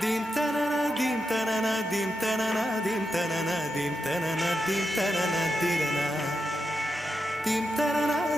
dim na, dim na dim tanana dim na, dim tanana dim na, dirana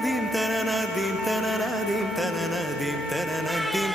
dim na, dim na dim tanana dim na, dim na dim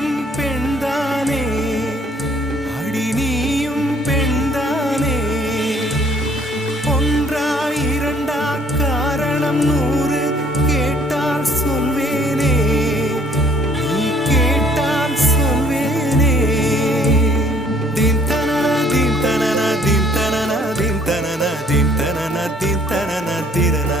தனன தீம் தனன திரனா?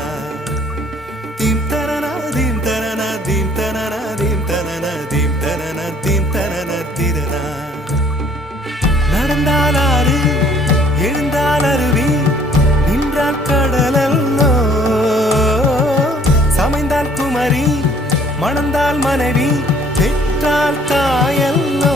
தீம் தனன தீம் தனன தீம் தனன தீம் தனன தீம் தனன தீம் தனன திரனா? நடந்தால் ஆறு எழுந்தால் அருவி நின்றால் கடலல்லோ சமைந்தால் குமரி மணந்தால் மனைவி பெற்றால் தாயல்லோ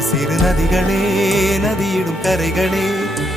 சிறு நதிகளே நதியிடும் கரைகளே